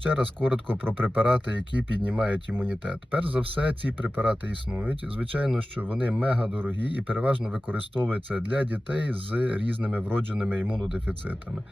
Ще раз коротко про препарати, які піднімають імунітет. Перш за все, ці препарати існують. Звичайно, що вони мега дорогі і переважно використовуються для дітей з різними вродженими імунодефіцитами.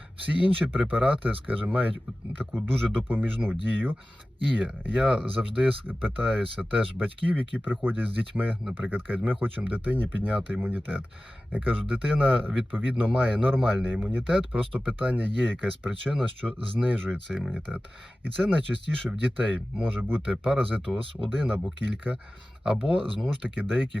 Всі інші препарати, скажімо, мають таку дуже допоміжну дію. І я завжди питаюся теж батьків, які приходять з дітьми, наприклад, кажуть, ми хочемо дитині підняти імунітет. Я кажу, дитина відповідно має нормальний імунітет, просто питання є якась причина, що знижується імунітет. І це найчастіше в дітей може бути паразитоз, один або кілька, або знову ж таки деякі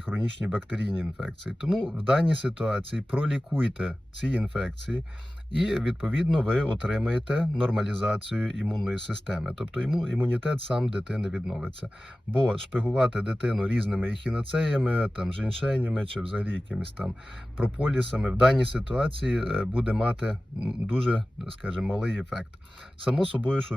хронічні бактерійні інфекції. Тому в даній ситуації пролікуйте ці інфекції. І відповідно ви отримаєте нормалізацію імунної системи, тобто йому імунітет сам дитини відновиться. Бо шпигувати дитину різними ехінацеями, там женьшенями чи взагалі якимись там прополісами в даній ситуації е, буде мати дуже, скажімо, малий ефект. Само собою, що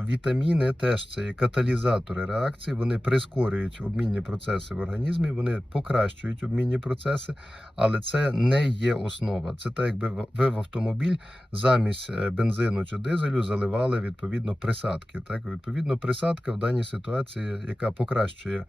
вітаміни теж це є каталізатори реакції, вони прискорюють обмінні процеси в організмі, вони покращують обмінні процеси, але це не є основа. Це так, якби ви в автомобіль замість е, бензину чи дизелю заливали відповідно присадки. Так, відповідно, присадка в даній ситуації, яка покращує.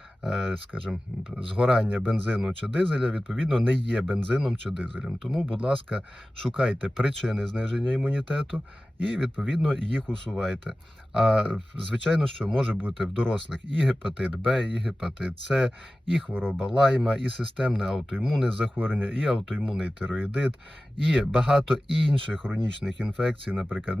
Е, Скажімо, згорання бензину чи дизеля відповідно не є бензином чи дизелем. Тому, будь ласка, шукайте причини зниження імунітету і відповідно їх усувайте. А звичайно, що може бути в дорослих і гепатит Б, і гепатит С, і хвороба лайма, і системне аутоімунне захворювання, і аутоімунний тироїдит, і багато інших хронічних інфекцій, наприклад,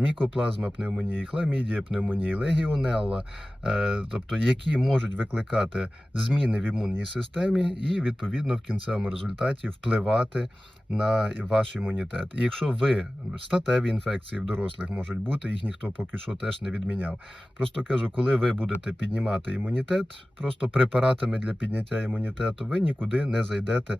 мікоплазма пневмонії, хламідія пневмонії, легіонелла, е, тобто які можуть викликати зміни в імунній системі і відповідно в кінцевому результаті впливати на ваш імунітет. І якщо ви статеві інфекції в дорослих можуть бути, їх ніхто поки що теж не відміняв. Просто кажу, коли ви будете піднімати імунітет, просто препаратами для підняття імунітету, ви нікуди не зайдете,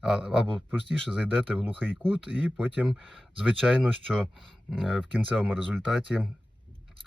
або простіше зайдете в глухий кут, і потім, звичайно, що е, в кінцевому результаті.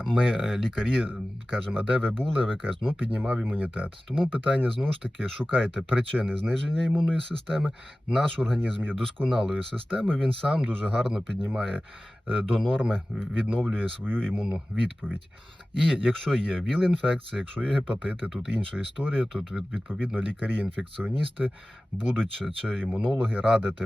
Ми, е, лікарі, кажемо, а де ви були? Ви кажете, ну піднімав імунітет. Тому питання знову ж таки: шукайте причини зниження імунної системи. Наш організм є досконалою системою. Він сам дуже гарно піднімає е, до норми, відновлює свою імунну відповідь. І якщо є ВІЛ-інфекція, якщо є гепатити, тут інша історія. Тут відповідно лікарі-інфекціоністи будуть чи, чи імунологи радити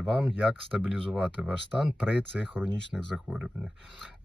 вам, як стабілізувати ваш стан при цих хронічних захворюваннях.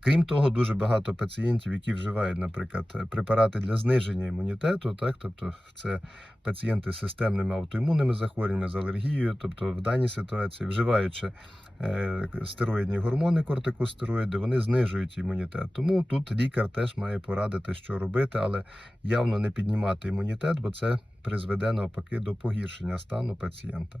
Крім того, дуже багато пацієнтів, які вживають, наприклад, препарати для зниження імунітету, так, тобто це пацієнти з системними аутоімунними захворюваннями з алергією, тобто в даній ситуації, вживаючи е, стероїдні гормони, кортикостероїди, вони знижують імунітет. Тому тут лікар теж має порадити, що робити, але явно не піднімати імунітет, бо це призведе навпаки до погіршення стану пацієнта.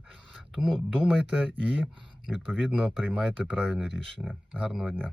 Тому думайте і відповідно приймайте правильне рішення. Гарного дня.